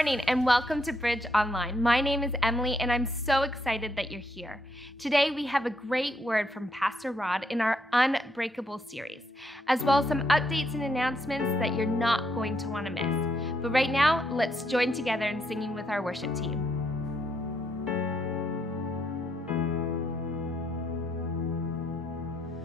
morning and welcome to Bridge Online. My name is Emily and I'm so excited that you're here. Today we have a great word from Pastor Rod in our Unbreakable series, as well as some updates and announcements that you're not going to want to miss. But right now, let's join together in singing with our worship team.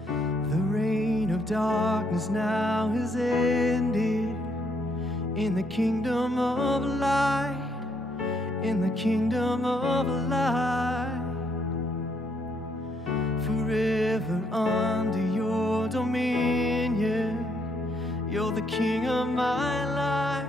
The reign of darkness now has ended in the kingdom of light, in the kingdom of light, forever under your dominion. You're the king of my life,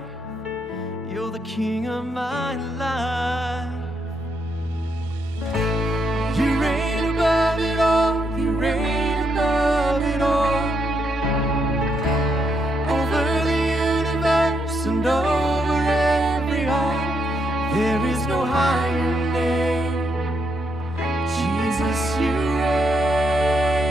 you're the king of my life. You reign above it all, you reign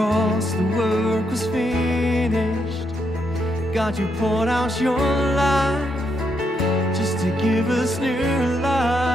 cross, the work was finished. God, you poured out your life just to give us new life.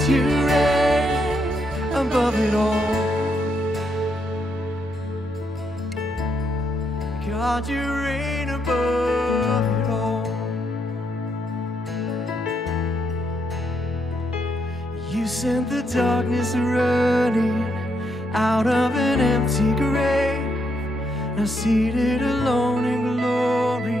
Seated alone in glory,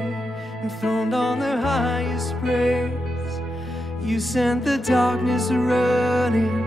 enthroned on the highest praise. You sent the darkness running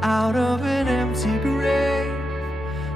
out of an empty grave.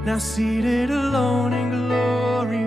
Now seated alone in glory,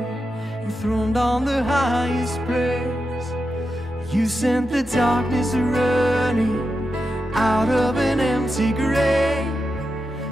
enthroned on the highest praise. You sent the darkness running out of an empty grave.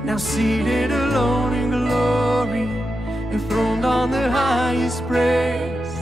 Now seated alone in glory, enthroned on the highest praise.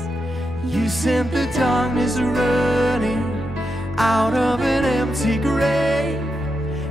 You sent the darkness running out of an empty grave.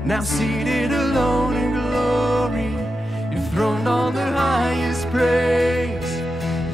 Now seated alone in glory, enthroned on the highest praise.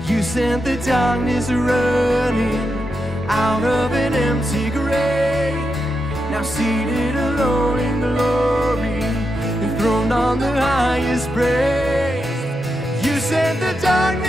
You sent the darkness running out of an empty grave. Now seated alone in glory, enthroned on the highest praise. Sent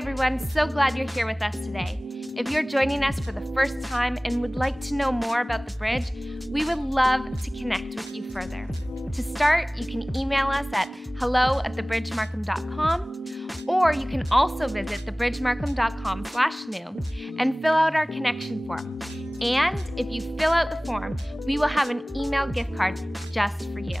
everyone, so glad you're here with us today. If you're joining us for the first time and would like to know more about the bridge, we would love to connect with you further. To start, you can email us at hello at thebridgemarkham.com or you can also visit thebridgemarkham.com slash new and fill out our connection form. And if you fill out the form, we will have an email gift card just for you.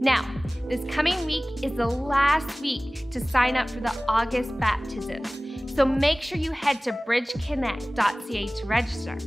Now, this coming week is the last week to sign up for the August baptisms, so make sure you head to bridgeconnect.ca to register.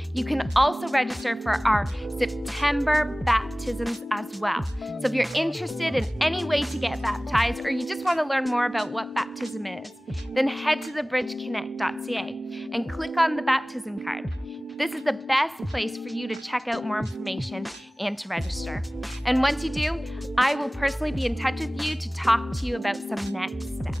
You can also register for our September baptisms as well. So if you're interested in any way to get baptized or you just want to learn more about what baptism is, then head to the bridgeconnect.ca and click on the baptism card. This is the best place for you to check out more information and to register. And once you do, I will personally be in touch with you to talk to you about some next steps.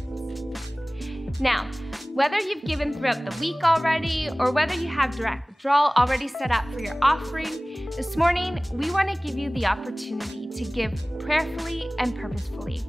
Now, whether you've given throughout the week already or whether you have direct withdrawal already set up for your offering, this morning we want to give you the opportunity to give prayerfully and purposefully.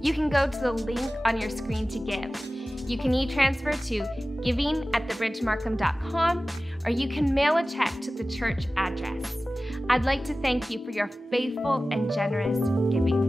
You can go to the link on your screen to give. You can e-transfer to giving at thebridgemarkham.com or you can mail a check to the church address. I'd like to thank you for your faithful and generous giving.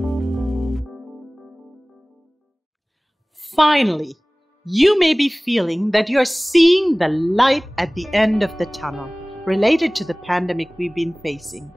Finally, you may be feeling that you're seeing the light at the end of the tunnel related to the pandemic we've been facing.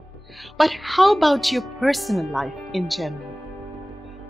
But how about your personal life in general?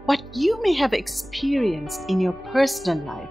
What you may have experienced in your personal life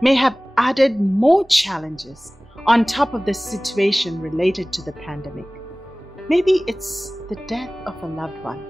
may have added more challenges on top of the situation related to the pandemic. Maybe it's the death of a loved one,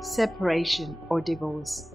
separation or divorce,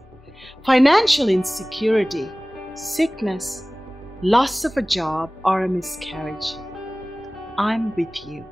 financial insecurity, sickness, loss of a job, or a miscarriage. I'm with you.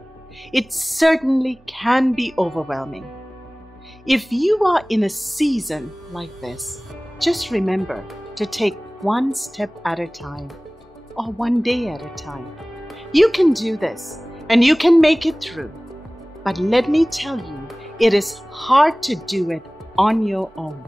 It certainly can be overwhelming. If you are in a season like this, just remember to take one step at a time or one day at a time. You can do this and you can make it through. But let me tell you, it is hard to do it on your own.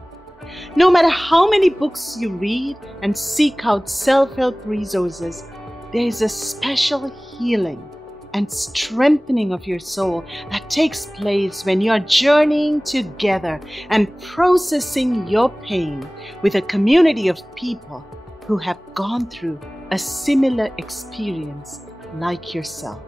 No matter how many books you read and seek out self help resources, there is a special healing and strengthening of your soul that takes place when you are journeying together and processing your pain with a community of people who have gone through a similar experience like yourself.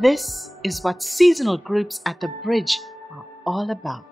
This is what seasonal groups at the bridge are all about.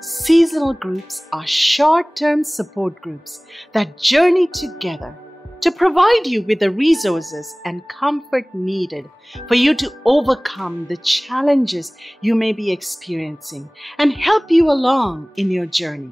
Seasonal groups are short term support groups that journey together to provide you with the resources and comfort needed for you to overcome the challenges you may be experiencing and help you along in your journey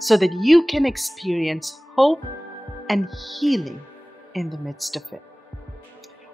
so that you can experience hope and healing in the midst of it.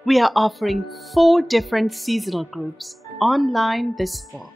We are offering four different seasonal groups online this fall.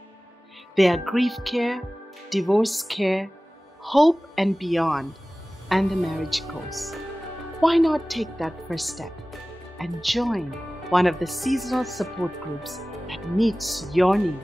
They are grief care, divorce care, hope and beyond, and the marriage course. Why not take that first step and join one of the seasonal support groups that meets your need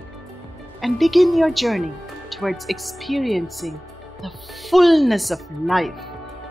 and begin your journey towards experiencing the fullness of life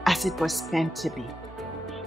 as it was meant to be.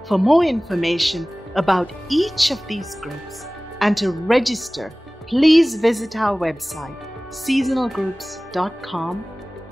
For more information about each of these groups and to register, please visit our website seasonalgroups.com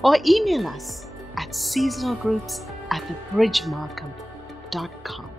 or email us at seasonalgroups at thebridgemarkham.com.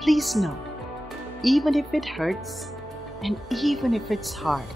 Please know, even if it hurts and even if it's hard,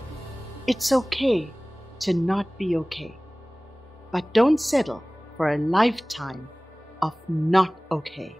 it's okay to not be okay. But don't settle for a lifetime of not okay.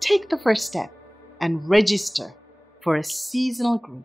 Take the first step and register for a seasonal group.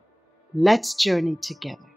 Let's journey together.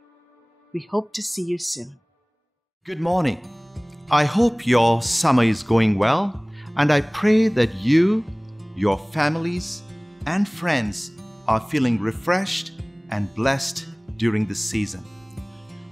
We hope to see you soon. Good morning. I hope your summer is going well, and I pray that you, your families, and friends are feeling refreshed and blessed during this season.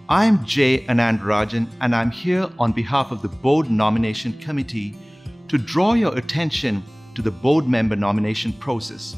I'm Jay Anandarajan, and I'm here on behalf of the Board Nomination Committee to draw your attention to the board member nomination process.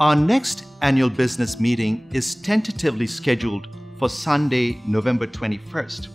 Our next annual business meeting is tentatively scheduled for Sunday, November 21st.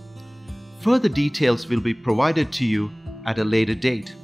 Further details will be provided to you at a later date.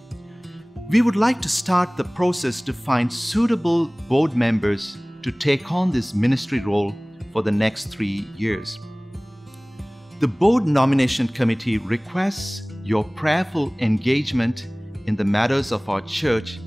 We would like to start the process to find suitable board members to take on this ministry role for the next three years. The Board Nomination Committee requests your prayerful engagement in the matters of our church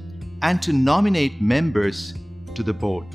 and to nominate members to the board.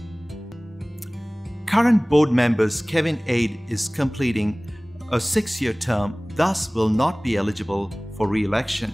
Current board members Kevin Aid is completing a six year term, thus will not be eligible for re election.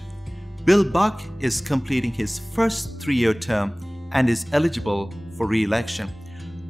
Bill Buck is completing his first three year term and is eligible for re election.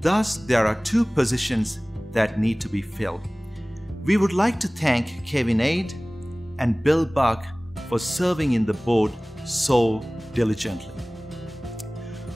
Thus, there are two positions that need to be filled. We would like to thank Kevin Aid and Bill Buck for serving in the board so diligently.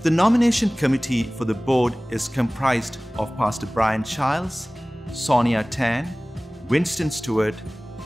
The nomination committee for the board is comprised of Pastor Brian Childs, Sonia Tan, Winston Stewart,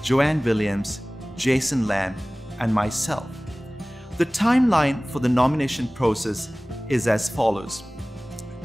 Joanne Williams, Jason Lamb, and myself. The timeline for the nomination process is as follows.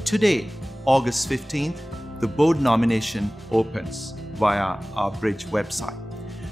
Today, August 15th, the board nomination opens via our Bridge website.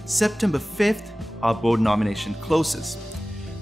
September 5th, our board nomination closes.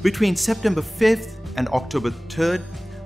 Between September 5th and October 3rd,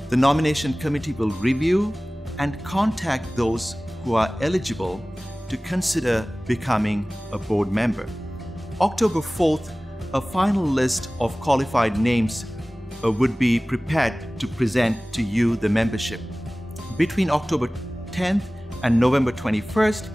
the nomination committee will review and contact those who are eligible to consider becoming a board member. October 4th, a final list of qualified names uh, would be prepared to present to you the membership. Between October 10th and November 21st,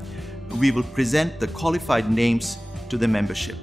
we will present the qualified names to the membership.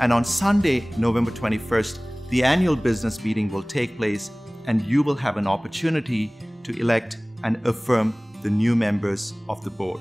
And on Sunday, November 21st, the annual business meeting will take place and you will have an opportunity to elect and affirm the new members of the board.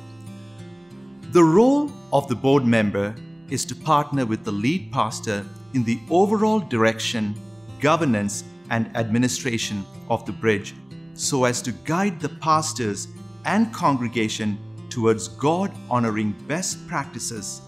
The role of the board member is to partner with the lead pastor in the overall direction, governance, and administration of the bridge so as to guide the pastors and congregation towards God honoring best practices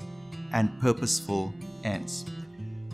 and purposeful ends.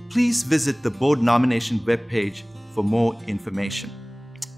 Please visit the board nomination webpage for more information.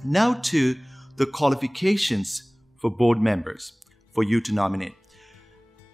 Now to the qualifications for board members for you to nominate.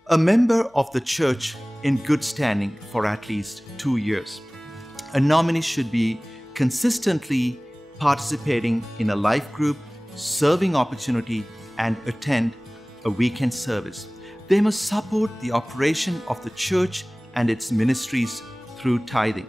A member of the church in good standing for at least two years. A nominee should be consistently participating in a life group, serving opportunity, and attend a weekend service. They must support the operation of the church and its ministries through tithing.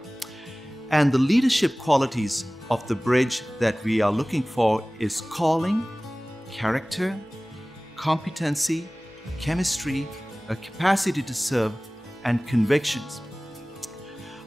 And the leadership qualities of the bridge that we are looking for is calling, character, competency, chemistry, a capacity to serve, and convictions.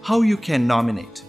How you can nominate.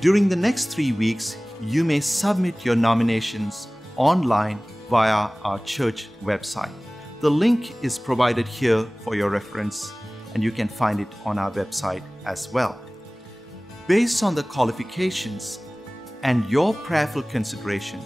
During the next three weeks, you may submit your nominations online via our church website. The link is provided here for your reference, and you can find it on our website as well. Based on the qualifications and your prayerful consideration,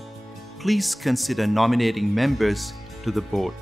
please consider nominating members to the board.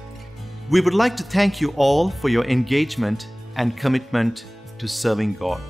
We would like to thank you all for your engagement and commitment to serving God.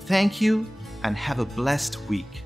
Thank you and have a blessed week.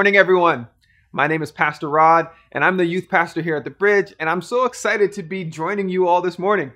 Morning, everyone. My name is Pastor Rod, and I'm the youth pastor here at the Bridge, and I'm so excited to be joining you all this morning.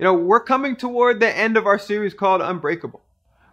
You know, we're coming toward the end of our series called Unbreakable,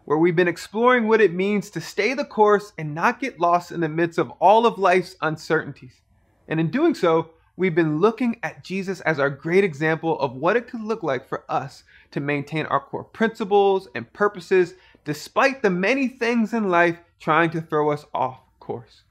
where we've been exploring what it means to stay the course and not get lost in the midst of all of life's uncertainties. And in doing so, we've been looking at Jesus as our great example of what it could look like for us to maintain our core principles and purposes despite the many things in life trying to throw us off course.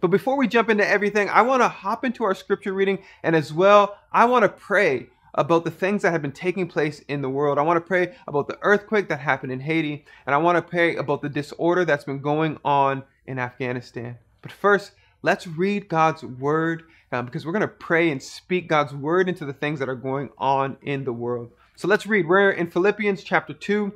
But before we jump into everything, I want to hop into our scripture reading and as well, I want to pray about the things that have been taking place in the world. I want to pray about the earthquake that happened in Haiti, and I want to pray about the disorder that's been going on in Afghanistan. But first, let's read God's word um, because we're going to pray and speak God's word into the things that are going on in the world. So let's read. We're in Philippians chapter 2,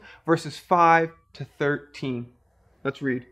verses 5 to 13. Let's read.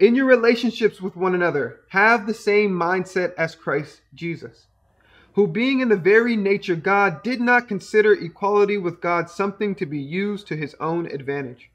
In your relationships with one another, have the same mindset as Christ Jesus, who, being in the very nature God, did not consider equality with God something to be used to his own advantage.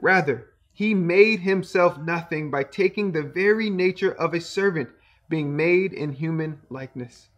Rather, he made himself nothing by taking the very nature of a servant, being made in human likeness.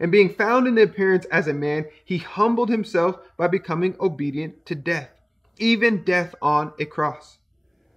And being found in appearance as a man, he humbled himself by becoming obedient to death, even death on a cross.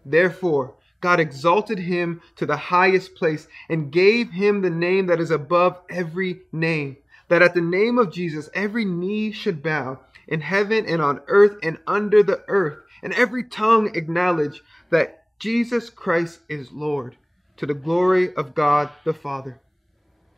Therefore, God exalted him to the highest place and gave him the name that is above every name, that at the name of Jesus every knee should bow in heaven and on earth and under the earth, and every tongue acknowledge that Jesus Christ is Lord, to the glory of God the Father.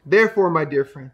Therefore, my dear friends,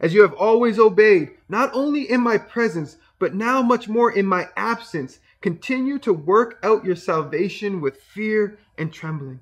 as you have always obeyed, not only in my presence, but now much more in my absence, continue to work out your salvation with fear and trembling.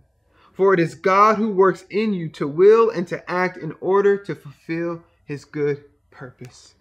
For it is God who works in you to will and to act in order to fulfill his good purpose.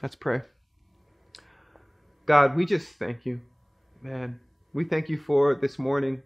Let's pray. God, we just thank you, man. We thank you for this morning.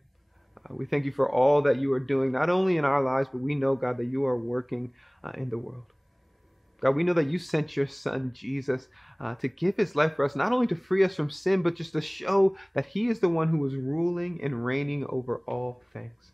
Uh, we thank you for all that you are doing, not only in our lives, but we know, God, that you are working uh, in the world. God, we know that you sent your son Jesus uh, to give his life for us, not only to free us from sin, but just to show that he is the one who is ruling and reigning over all things.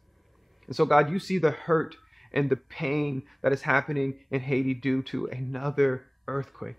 And so, God, you see the hurt and the pain that is happening in Haiti due to another earthquake.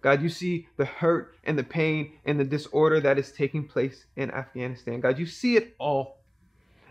God, you see the hurt and the pain and the disorder that is taking place in Afghanistan. God, you see it all.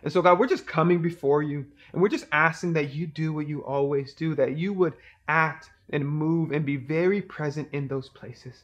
And so, God, we're just coming before you and we're just asking that you do what you always do, that you would act and move and be very present in those places.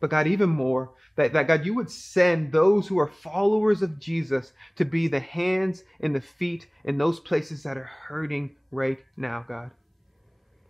But God, even more, that, that God, you would send those who are followers of Jesus to be the hands and the feet in those places that are hurting right now, God.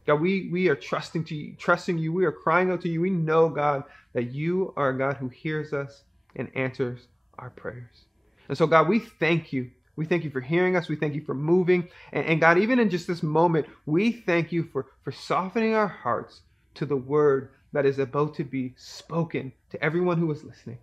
God, we, we are trusting to you, trusting you. We are crying out to you. We know, God, that you are a God who hears us and answers our prayers. And so, God, we thank you. We thank you for hearing us. We thank you for moving. And, and God, even in just this moment, we thank you for, for softening our hearts to the word that is about to be spoken to everyone who is listening.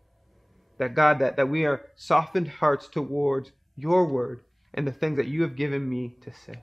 That God, that, that we are softened hearts towards your word and the things that you have given me to say.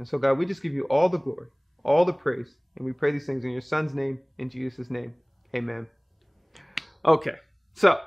And so, God, we just give you all the glory, all the praise, and we pray these things in your son's name, in Jesus' name. Amen. Okay, so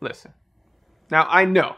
listen. Now, I know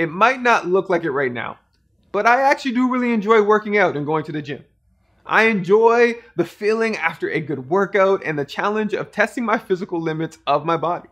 it might not look like it right now, but I actually do really enjoy working out and going to the gym. I enjoy the feeling after a good workout and the challenge of testing my physical limits of my body.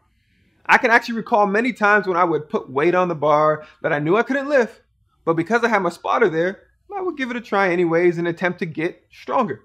I can actually recall many times when I would put weight on the bar that I knew I couldn't lift, but because I had my spotter there, I would give it a try anyways and attempt to get stronger.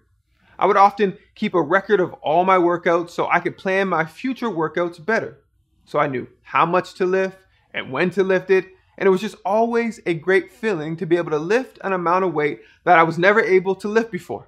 I would often keep a record of all my workouts so I could plan my future workouts better. So I knew how much to lift and when to lift it, and it was just always a great feeling to be able to lift an amount of weight that I was never able to lift before.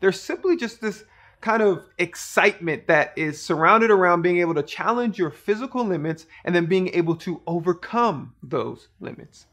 There's simply just this kind of excitement that is surrounded around being able to challenge your physical limits and then being able to overcome those limits.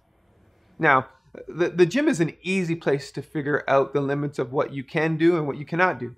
Now, the, the gym is an easy place to figure out the limits of what you can do and what you cannot do.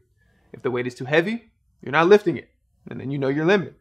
If the weight is too heavy, you're not lifting it, and then you know your limit.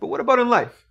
But what about in life?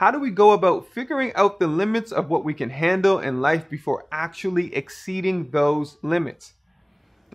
How do we go about figuring out the limits of what we can handle in life before actually exceeding those limits?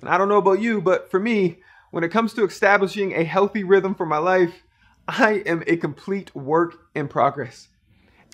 And I don't know about you, but for me, when it comes to establishing a healthy rhythm for my life, I am a complete work in progress.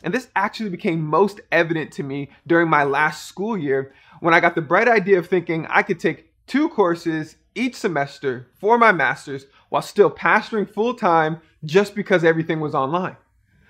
And this actually became most evident to me during my last school year when I got the bright idea of thinking I could take two courses each semester for my master's while still pastoring full time just because everything was online.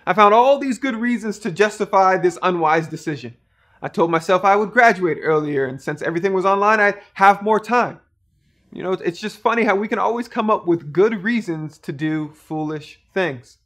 I found all these good reasons to justify this unwise decision. I told myself I would graduate earlier, and since everything was online, I'd have more time. You know, it's just funny how we can always come up with good reasons to do foolish things.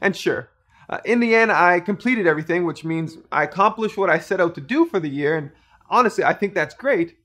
And sure, uh, in the end, I completed everything, which means I accomplished what I set out to do for the year, and honestly, I think that's great.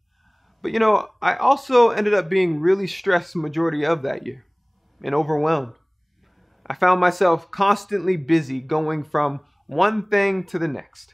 But you know, I also ended up being really stressed the majority of that year and overwhelmed. I found myself constantly busy going from one thing to the next.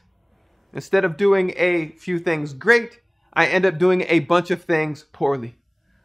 Instead of doing a few things great, I end up doing a bunch of things poorly.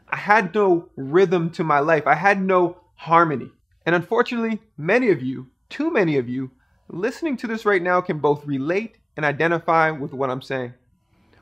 I had no rhythm to my life. I had no harmony. And unfortunately, many of you, too many of you, listening to this right now can both relate and identify with what I'm saying.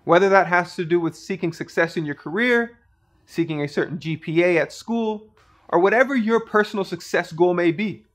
Whether that has to do with seeking success in your career, seeking a certain GPA at school, or whatever your personal success goal may be.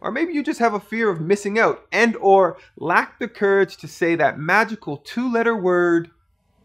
Or maybe you just have a fear of missing out and or lack the courage to say that magical two-letter word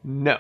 no.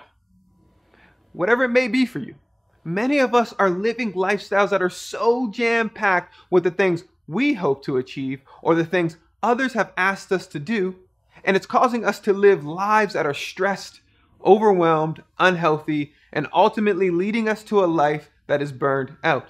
whatever it may be for you. Many of us are living lifestyles that are so jam packed with the things we hope to achieve or the things others have asked us to do, and it's causing us to live lives that are stressed, overwhelmed, unhealthy, and ultimately leading us to a life that is burned out.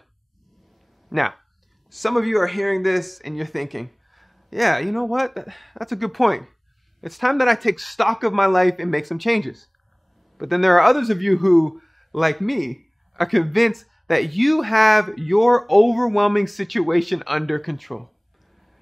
Now, some of you are hearing this and you're thinking, yeah, you know what? That's a good point. It's time that I take stock of my life and make some changes. But then there are others of you who, like me, are convinced that you have your overwhelming situation under control.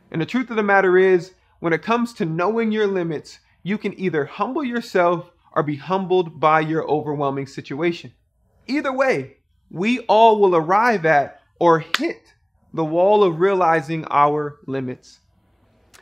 And the truth of the matter is, when it comes to knowing your limits, you can either humble yourself or be humbled by your overwhelming situation. Either way, we all will arrive at or hit the wall of realizing our limits.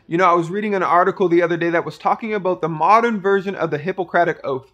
You know, I was reading an article the other day that was talking about the modern version of the Hippocratic Oath.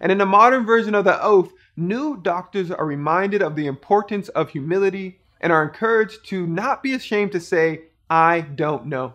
And in the modern version of the oath, new doctors are reminded of the importance of humility and are encouraged to not be ashamed to say, I don't know,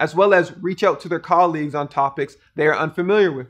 as well as reach out to their colleagues on topics they are unfamiliar with.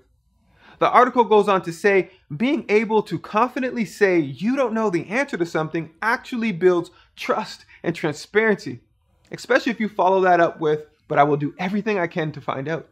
The article goes on to say being able to confidently say you don't know the answer to something actually builds trust and transparency, especially if you follow that up with, but I will do everything I can to find out.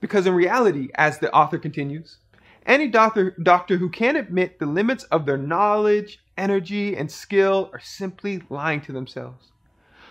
Because in reality, as the author continues, any doctor, doctor who can't admit the limits of their knowledge, energy, and skill are simply lying to themselves.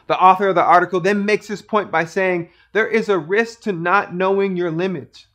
The author of the article then makes his point by saying there is a risk to not knowing your limits.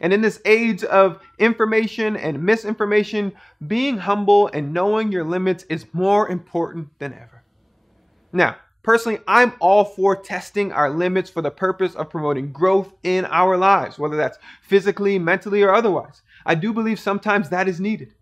And in this age of information and misinformation, being humble and knowing your limits is more important than ever. Now, personally, I'm all for testing our limits for the purpose of promoting growth in our lives, whether that's physically, mentally, or otherwise. I do believe sometimes that is needed.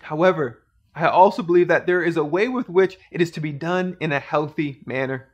However, I also believe that there is a way with which it is to be done in a healthy manner.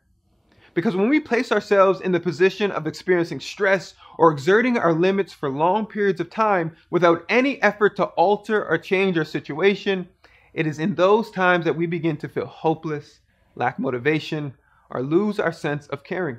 Because when we place ourselves in the position of experiencing stress or exerting our limits for long periods of time without any effort to alter or change our situation, it is in those times that we begin to feel hopeless, lack motivation, or lose our sense of caring.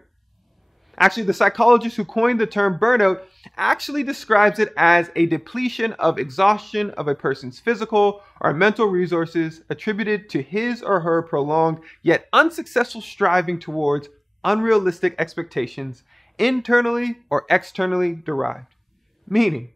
Actually, the psychologist who coined the term burnout actually describes it as a depletion of exhaustion of a person's physical or mental resources attributed to his or her prolonged yet unsuccessful striving towards unrealistic expectations, internally or externally derived. Meaning,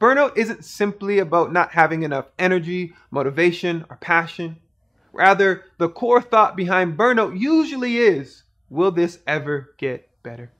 burnout isn't simply about not having enough energy, motivation, or passion. Rather, the core thought behind burnout usually is will this ever get better?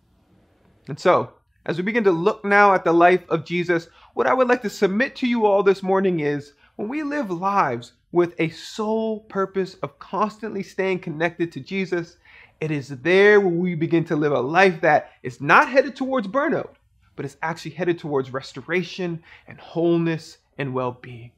And so, as we begin to look now at the life of Jesus, what I would like to submit to you all this morning is when we live lives with a sole purpose of constantly staying connected to Jesus, it is there where we begin to live a life that is not headed towards burnout, but is actually headed towards restoration and wholeness and well being.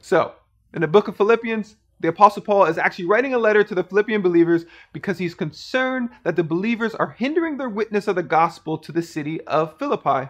So, in the book of Philippians, the Apostle Paul is actually writing a letter to the Philippian believers because he's concerned that the believers are hindering their witness of the gospel to the city of Philippi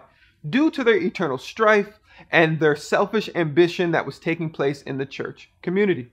due to their eternal strife and their selfish ambition that was taking place in the church community.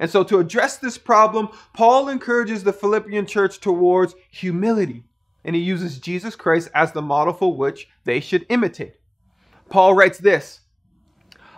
And so, to address this problem, Paul encourages the Philippian church towards humility, and he uses Jesus Christ as the model for which they should imitate. Paul writes this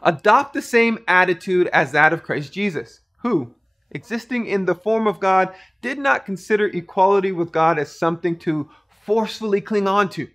Adopt the same attitude as that of Christ Jesus, who, existing in the form of God, did not consider equality with God as something to forcefully cling on to.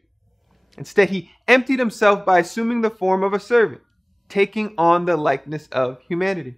Instead, he emptied himself by assuming the form of a servant, taking on the likeness of humanity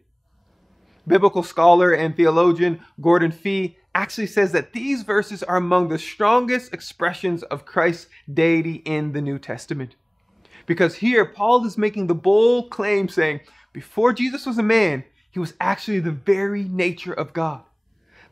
biblical scholar and theologian Gordon Fee actually says that these verses are among the strongest expressions of Christ's deity in the New Testament. Because here, Paul is making the bold claim saying, before Jesus was a man, he was actually the very nature of God.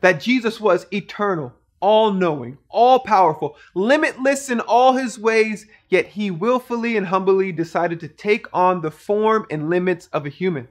That Jesus was eternal, all knowing, all powerful, limitless in all his ways, yet he willfully and humbly decided to take on the form and limits of a human.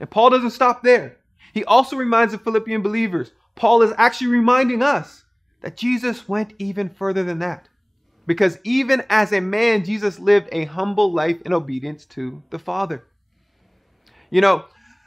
And Paul doesn't stop there. He also reminds the Philippian believers, Paul is actually reminding us that Jesus went even further than that. Because even as a man, Jesus lived a humble life in obedience to the Father. You know,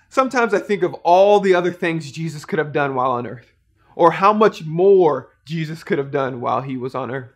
sometimes I think of all the other things Jesus could have done while on earth, or how much more Jesus could have done while he was on earth.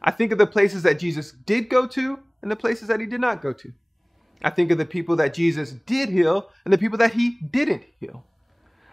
I think of the places that Jesus did go to and the places that he did not go to. I think of the people that Jesus did heal and the people that he didn't heal.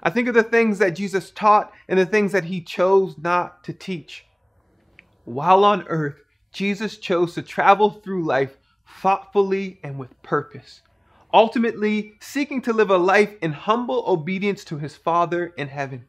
I think of the things that Jesus taught and the things that he chose not to teach. While on earth, Jesus chose to travel through life thoughtfully and with purpose, ultimately seeking to live a life in humble obedience to his Father in heaven.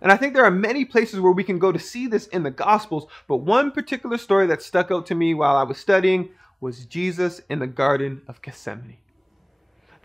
And I think there are many places where we can go to see this in the Gospels, but one particular story that stuck out to me while I was studying was Jesus in the Garden of Gethsemane.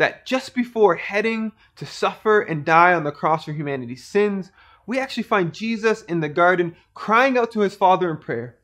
That just before heading to suffer and die on the cross for humanity's sins, we actually find Jesus in the garden crying out to his Father in prayer,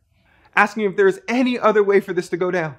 asking if there is any other way for this to go down.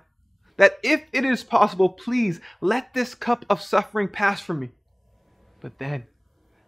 That if it is possible, please let this cup of suffering pass from me. But then,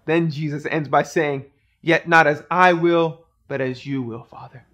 then Jesus ends by saying, Yet not as I will, but as you will, Father.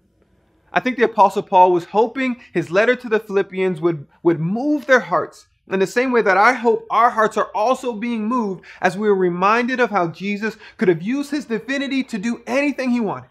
I think the Apostle Paul was hoping his letter to the Philippians would, would move their hearts in the same way that I hope our hearts are also being moved as we are reminded of how Jesus could have used his divinity to do anything he wanted.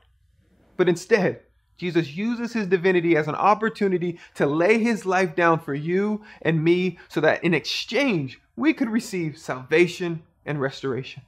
But instead, Jesus uses his divinity as an opportunity to lay his life down for you and me so that in exchange, we could receive salvation and restoration.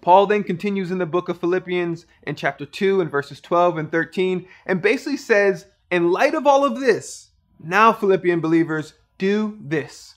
Paul then continues in the book of Philippians in chapter 2 and verses 12 and 13 and basically says, in light of all of this, now Philippian believers, do this.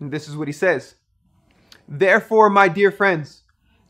And this is what he says. Therefore, my dear friends,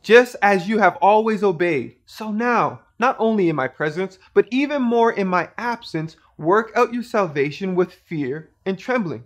just as you have always obeyed, so now, not only in my presence, but even more in my absence, work out your salvation with fear and trembling.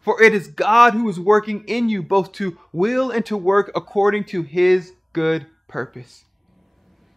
For it is God who is working in you both to will and to work according to his good purpose.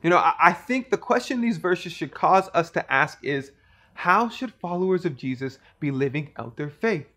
You know, I, I think the question these verses should cause us to ask is how should followers of Jesus be living out their faith?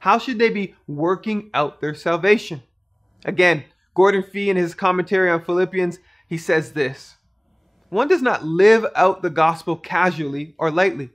How should they be working out their salvation? Again, Gordon Fee in his commentary on Philippians, he says this One does not live out the gospel casually or lightly,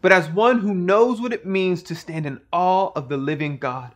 but as one who knows what it means to stand in awe of the living God.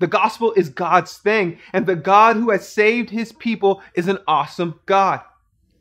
The gospel is God's thing, and the God who has saved his people is an awesome God.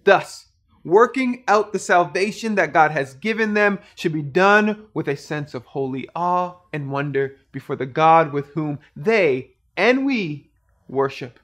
Thus, working out the salvation that God has given them should be done with a sense of holy awe and wonder before the God with whom they and we worship.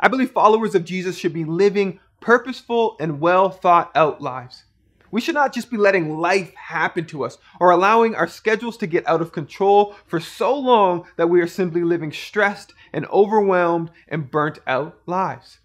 I believe followers of Jesus should be living purposeful and well thought out lives. We should not just be letting life happen to us or allowing our schedules to get out of control for so long that we are simply living stressed and overwhelmed and burnt out lives.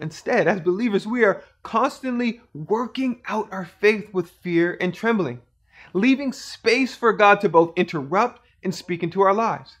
Instead, as believers, we are constantly working out our faith with fear and trembling, leaving space for God to both interrupt and speak into our lives.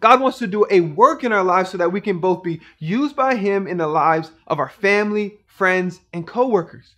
God wants to do a work in our lives so that we can both be used by Him in the lives of our family, friends, and coworkers.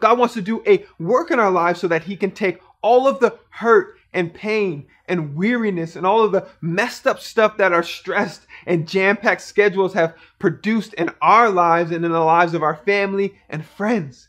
God wants to do a work in our lives so that He can take all of the hurt and pain and weariness and all of the messed up stuff that our stressed and jam packed schedules have produced in our lives and in the lives of our family and friends.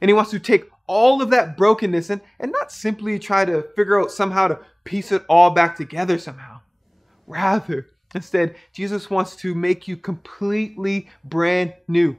And He wants to take all of that brokenness and, and not simply try to figure out somehow to piece it all back together somehow. Rather, instead, Jesus wants to make you completely brand new.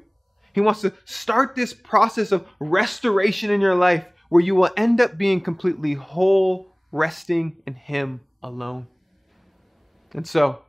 He wants to start this process of restoration in your life where you will end up being completely whole, resting in Him alone. And so,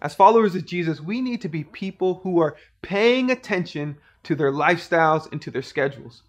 as followers of Jesus, we need to be people who are paying attention to their lifestyles and to their schedules.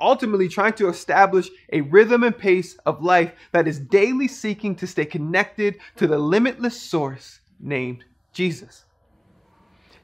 Ultimately, trying to establish a rhythm and pace of life that is daily seeking to stay connected to the limitless source named Jesus.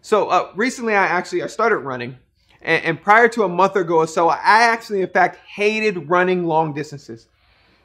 So uh, recently, I actually I started running, and, and prior to a month ago or so, I actually, in fact, hated running long distances.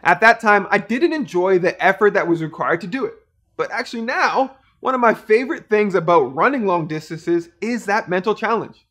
At that time, I didn't enjoy the effort that was required to do it. But actually, now, one of my favorite things about running long distances is that mental challenge.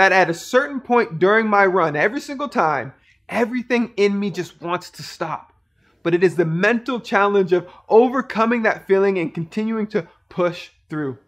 That at a certain point during my run, every single time, everything in me just wants to stop. But it is the mental challenge of overcoming that feeling and continuing to push through.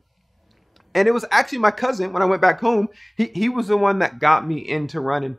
And it was actually my cousin when I went back home, he, he was the one that got me into running.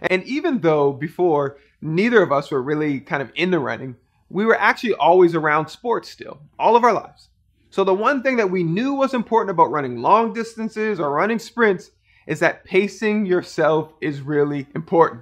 And even though before neither of us were really kind of into running, we were actually always around sports still, all of our lives. So the one thing that we knew was important about running long distances or running sprints is that pacing yourself is really important.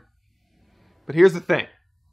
But here's the thing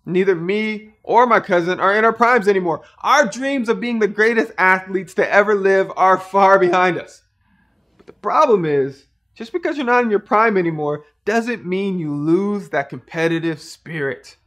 Neither me or my cousin are in our primes anymore. Our dreams of being the greatest athletes to ever live are far behind us. But the problem is, just because you're not in your prime anymore doesn't mean you lose that competitive spirit.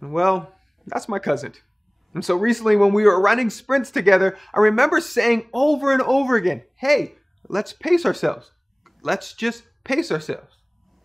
And well, that's my cousin. And so recently, when we were running sprints together, I remember saying over and over again, hey, let's pace ourselves. Let's just pace ourselves.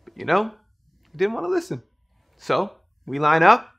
But you know, he didn't want to listen. So we line up,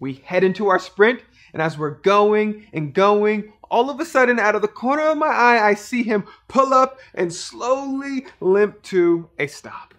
we head into our sprint, and as we're going and going, all of a sudden, out of the corner of my eye, I see him pull up and slowly limp to a stop.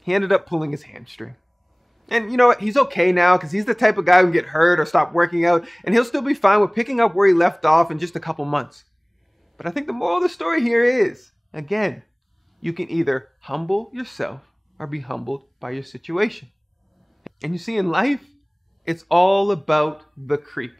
He ended up pulling his hamstring. And you know what? He's okay now because he's the type of guy who can get hurt or stop working out, and he'll still be fine with picking up where he left off in just a couple months. But I think the moral of the story here is again, you can either humble yourself or be humbled by your situation. And you see, in life, it's all about the creep.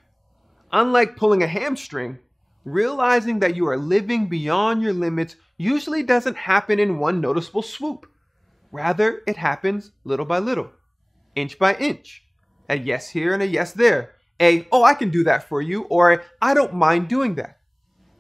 Unlike pulling a hamstring, realizing that you are living beyond your limits usually doesn't happen in one noticeable swoop. Rather, it happens little by little, inch by inch. A yes here and a yes there. A, oh, I can do that for you, or I don't mind doing that.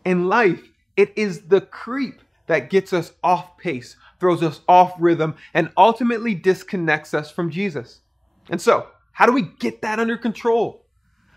In life, it is the creep that gets us off pace, throws us off rhythm, and ultimately disconnects us from Jesus. And so, how do we get that under control?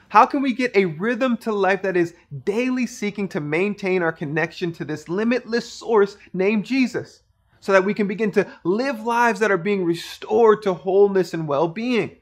How can we get a rhythm to life that is daily seeking to maintain our connection to this limitless source named Jesus so that we can begin to live lives that are being restored to wholeness and well being?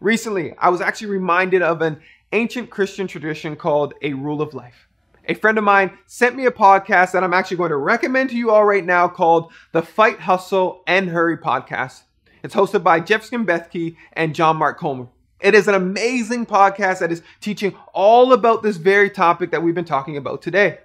Recently, I was actually reminded of an ancient Christian tradition called a rule of life. A friend of mine sent me a podcast that I'm actually going to recommend to you all right now called the Fight, Hustle, and Hurry podcast. It's hosted by Jefferson Bethke and John Mark Comer. It is an amazing podcast that is teaching all about this very topic that we've been talking about today.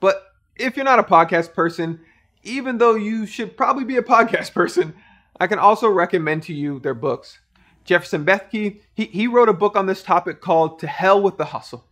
But if you're not a podcast person, even though you should probably be a podcast person, I can also recommend to you their books. Jefferson Bethke, he, he wrote a book on this topic called To Hell with the Hustle.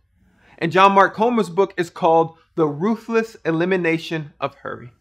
And John Mark Comer's book is called The Ruthless Elimination of Hurry.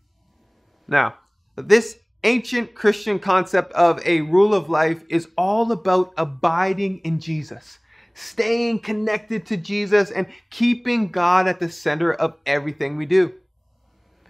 Now, this ancient Christian concept of a rule of life is all about abiding in Jesus, staying connected to Jesus, and keeping God at the center of everything we do.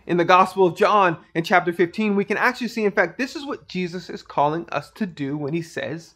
In the Gospel of John, in chapter 15, we can actually see, in fact, this is what Jesus is calling us to do when he says,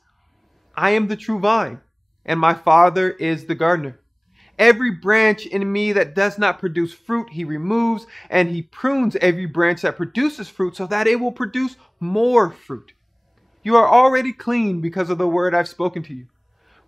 I am the true vine, and my Father is the gardener. Every branch in me that does not produce fruit, he removes, and he prunes every branch that produces fruit so that it will produce more fruit. You are already clean because of the word I've spoken to you.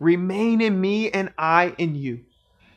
Remain in me, and I in you.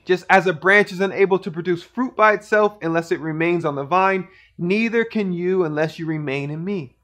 Just as a branch is unable to produce fruit by itself unless it remains on the vine, neither can you unless you remain in me.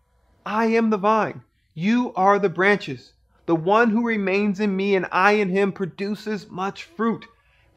I am the vine, you are the branches. The one who remains in me and I in him produces much fruit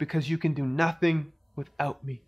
because you can do nothing without me.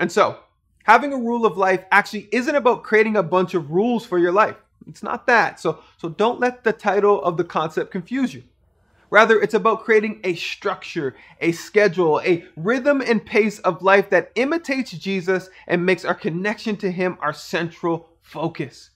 And so, having a rule of life actually isn't about creating a bunch of rules for your life. It's not that. So, so don't let the title of the concept confuse you. Rather, it's about creating a structure, a schedule, a rhythm and pace of life that imitates Jesus and makes our connection to Him our central focus.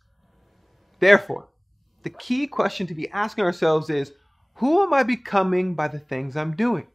Therefore, the key question to be asking ourselves is who am I becoming by the things I'm doing?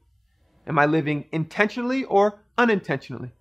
Am I living intentionally or unintentionally?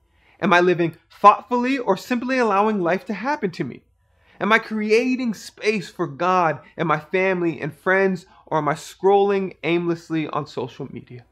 Am I living thoughtfully or simply allowing life to happen to me? Am I creating space for God and my family and friends, or am I scrolling aimlessly on social media?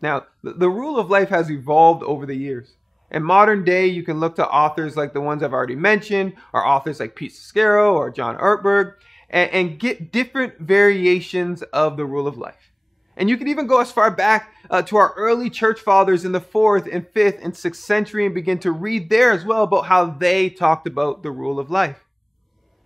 Now, the rule of life has evolved over the years. In modern day, you can look to authors like the ones I've already mentioned, or authors like Pete Scazzero or John Ortberg, and, and get different variations of the rule of life. And you can even go as far back uh, to our early church fathers in the fourth and fifth and sixth century and begin to read there as well about how they talked about the rule of life.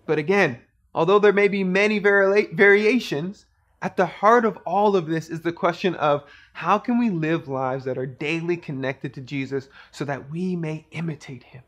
But again, although there may be many vari- variations, at the heart of all of this is the question of how can we live lives that are daily connected to Jesus so that we may imitate him?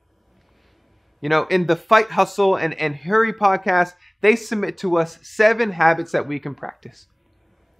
You know, in the Fight, Hustle, and, and Hurry podcast, they submit to us seven habits that we can practice.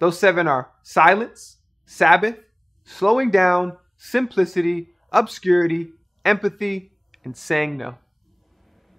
Those seven are silence, Sabbath, slowing down, simplicity, obscurity, empathy, and saying no.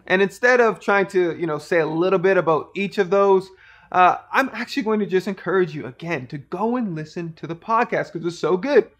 And instead of trying to, you know, say a little bit about each of those, uh, I'm actually going to just encourage you again to go and listen to the podcast because it's so good.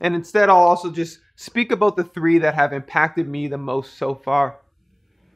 And instead, I'll also just speak about the three that have impacted me the most so far.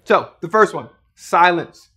So, the first one silence.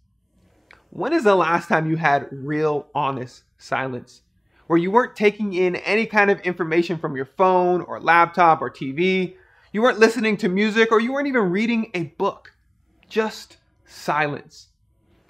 When is the last time you had real, honest silence? Where you weren't taking in any kind of information from your phone or laptop or TV, you weren't listening to music, or you weren't even reading a book. Just silence.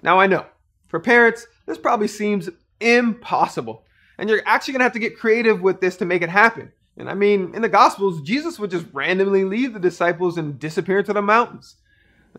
Now, I know for parents, this probably seems impossible, and you're actually gonna have to get creative with this to make it happen. And I mean, in the Gospels, Jesus would just randomly leave the disciples and disappear into the mountains.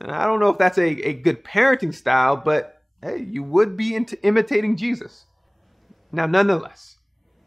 And I don't know if that's a, a good parenting style, but hey, you would be into imitating Jesus. Now, nonetheless,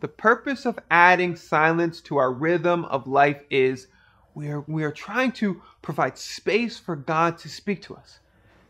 the purpose of adding silence to our rhythm of life is we are, we are trying to provide space for God to speak to us,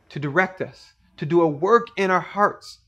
to direct us, to do a work in our hearts.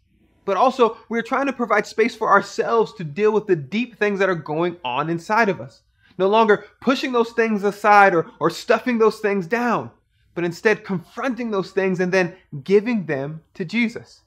But also, we're trying to provide space for ourselves to deal with the deep things that are going on inside of us. No longer pushing those things aside or, or stuffing those things down, but instead confronting those things and then giving them to Jesus.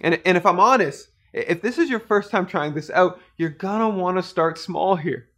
And, and if I'm honest, if this is your first time trying this out, you're gonna wanna start small here.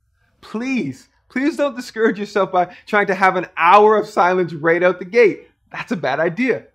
Please, please don't discourage yourself by trying to have an hour of silence right out the gate. That's a bad idea.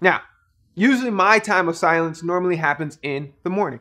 Now, usually my time of silence normally happens in the morning.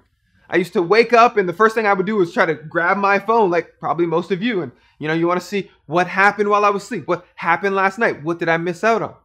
I used to wake up and the first thing I would do was try to grab my phone, like probably most of you. And you know, you want to see what happened while I was asleep, what happened last night, what did I miss out on?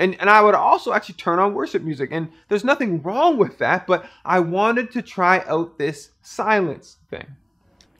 And, and I would also actually turn on worship music. And there's nothing wrong with that, but I wanted to try out this silence thing.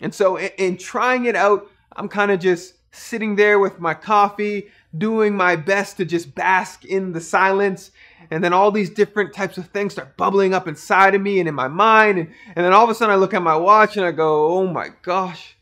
And so in, in trying it out, I'm kind of just sitting there with my coffee, doing my best to just bask in the silence. And then all these different types of things start bubbling up inside of me and in my mind. And, and then all of a sudden I look at my watch and I go, oh my gosh,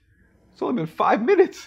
it's only been five minutes.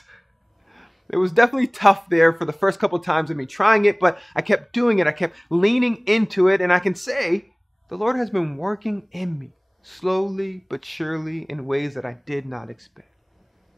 It was definitely tough there for the first couple times of me trying it, but I kept doing it. I kept leaning into it. And I can say the Lord has been working in me slowly but surely in ways that I did not expect.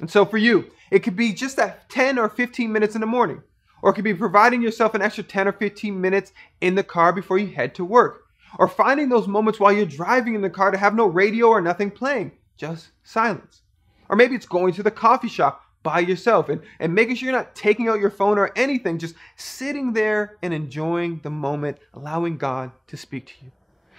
And so for you, it could be just that 10 or 15 minutes in the morning, or it could be providing yourself an extra 10 or 15 minutes in the car before you head to work, or finding those moments while you're driving in the car to have no radio or nothing playing, just silence. Or maybe it's going to the coffee shop by yourself and, and making sure you're not taking out your phone or anything, just sitting there and enjoying the moment, allowing God to speak to you.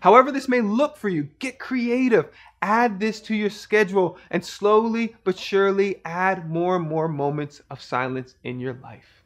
However, this may look for you, get creative. Add this to your schedule and slowly but surely add more and more moments of silence in your life.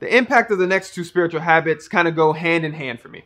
The impact of the next two spiritual habits kind of go hand in hand for me.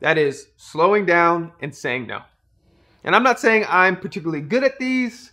That is slowing down and saying no. And I'm not saying I'm particularly good at these.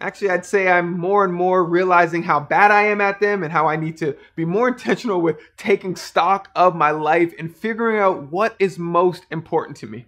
Actually, I'd say I'm more and more realizing how bad I am at them and how I need to be more intentional with taking stock of my life and figuring out what is most important to me.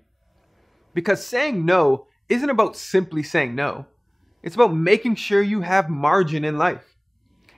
Because saying no isn't about simply saying no, it's about making sure you have margin in life.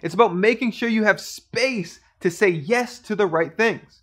It's about making sure you have space to say yes to the right things.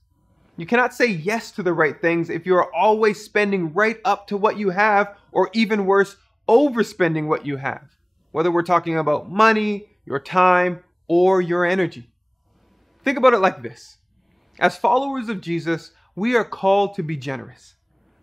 You cannot say yes to the right things if you are always spending right up to what you have, or even worse, overspending what you have whether we're talking about money, your time, or your energy. Think about it like this As followers of Jesus, we are called to be generous.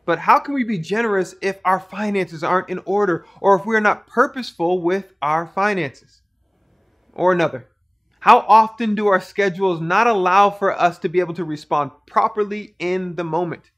But how can we be generous if our finances aren't in order or if we're not purposeful with our finances? Or another, how often do our schedules not allow for us to be able to respond properly in the moment?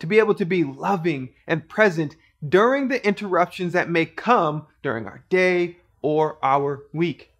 To be able to be loving and present during the interruptions that may come during our day or our week.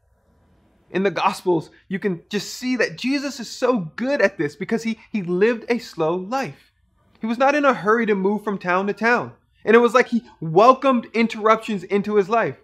In the Gospels, you can just see that Jesus is so good at this because he, he lived a slow life. He was not in a hurry to move from town to town. And it was like he welcomed interruptions into his life,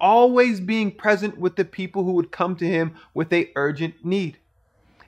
always being present with the people who would come to him with a urgent need.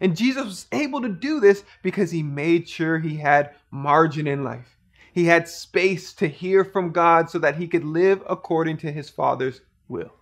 And Jesus was able to do this because he made sure he had margin in life. He had space to hear from God so that he could live according to his Father's will.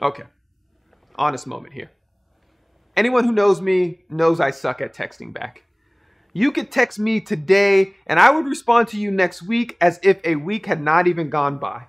Okay, honest moment here. Anyone who knows me knows I suck at texting back. You could text me today and I would respond to you next week as if a week had not even gone by.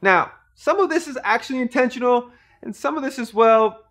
Now, some of this is actually intentional, and some of this is, well,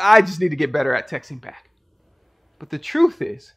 I just need to get better at texting back. But the truth is,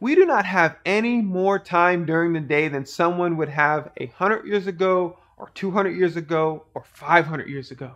we do not have any more time during the day than someone would have a hundred years ago, or 200 years ago, or 500 years ago.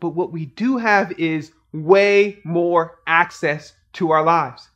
But what we do have is way more access to our lives.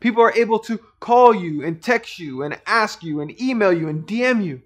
People are able to call you and text you and ask you and email you and DM you.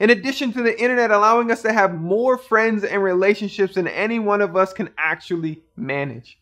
In addition to the internet allowing us to have more friends and relationships than any one of us can actually manage.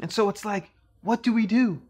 And so it's like, what do we do?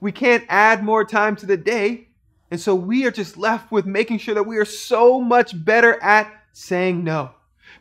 We can't add more time to the day. And so we are just left with making sure that we are so much better at saying no,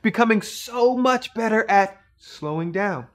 becoming so much better at slowing down.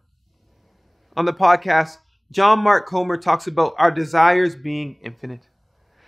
On the podcast, John Mark Comer talks about our desires being infinite,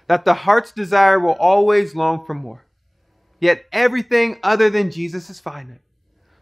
that the heart's desire will always long for more. Yet everything other than Jesus is finite.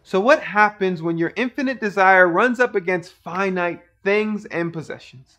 So, what happens when your infinite desire runs up against finite things and possessions?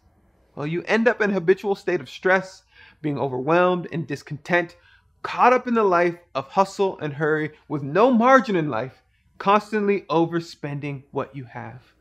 Well, you end up in a habitual state of stress, being overwhelmed and discontent, caught up in the life of hustle and hurry with no margin in life, constantly overspending what you have.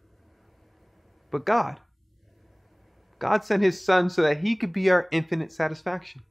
But God, God sent his son so that he could be our infinite satisfaction.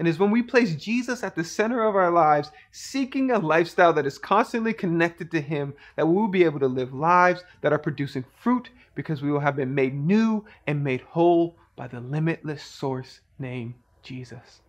And it's when we place Jesus at the center of our lives, seeking a lifestyle that is constantly connected to him, that we will be able to live lives that are producing fruit because we will have been made new and made whole by the limitless source named Jesus.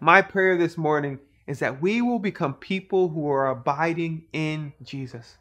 My prayer this morning is that we will become people who are abiding in Jesus,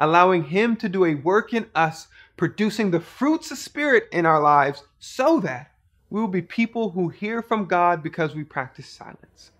allowing Him to do a work in us, producing the fruits of Spirit in our lives so that we will be people who hear from God because we practice silence.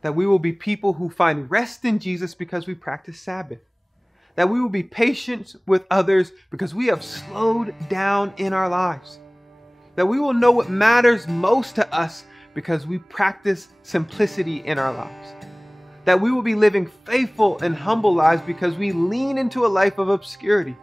That we will be people who find rest in Jesus because we practice Sabbath. That we will be patient with others because we have slowed down in our lives. That we will know what matters most to us because we practice simplicity in our lives. That we will be living faithful and humble lives because we lean into a life of obscurity.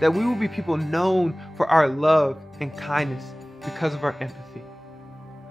That we will be people known for our love and kindness because of our empathy.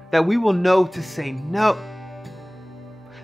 That we will know to say no.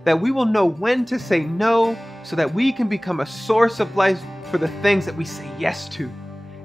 That we will know when to say no so that we can become a source of life for the things that we say yes to.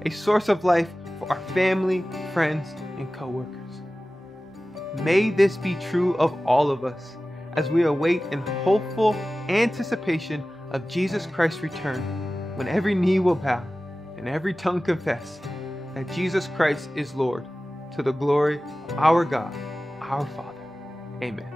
A source of life for our family, friends, and coworkers. May this be true of all of us as we await in hopeful anticipation of Jesus Christ's return when every knee will bow and every tongue confess that Jesus Christ is Lord to the glory of our God, our Father. Amen.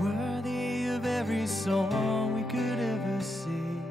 Worthy of every song we could ever sing.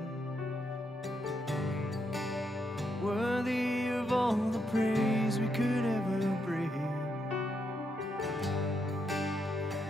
Worthy of all the praise we could ever bring.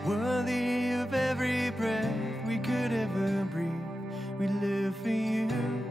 Worthy of every breath we could ever breathe. We live for you.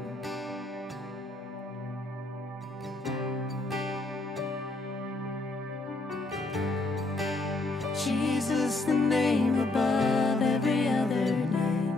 The name above every other name.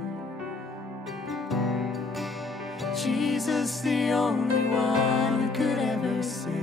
Jesus, the only one who could ever save.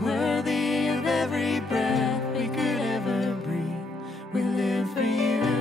Worthy of every breath we could ever breathe, we live for you.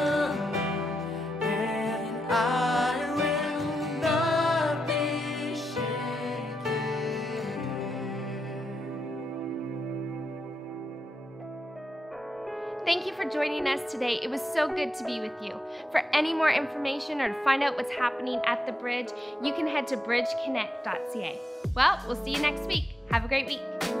today. It was so good to be with you. For any more information or to find out what's happening at the bridge, you can head to bridgeconnect.ca. Well, we'll see you next week. Have a great week.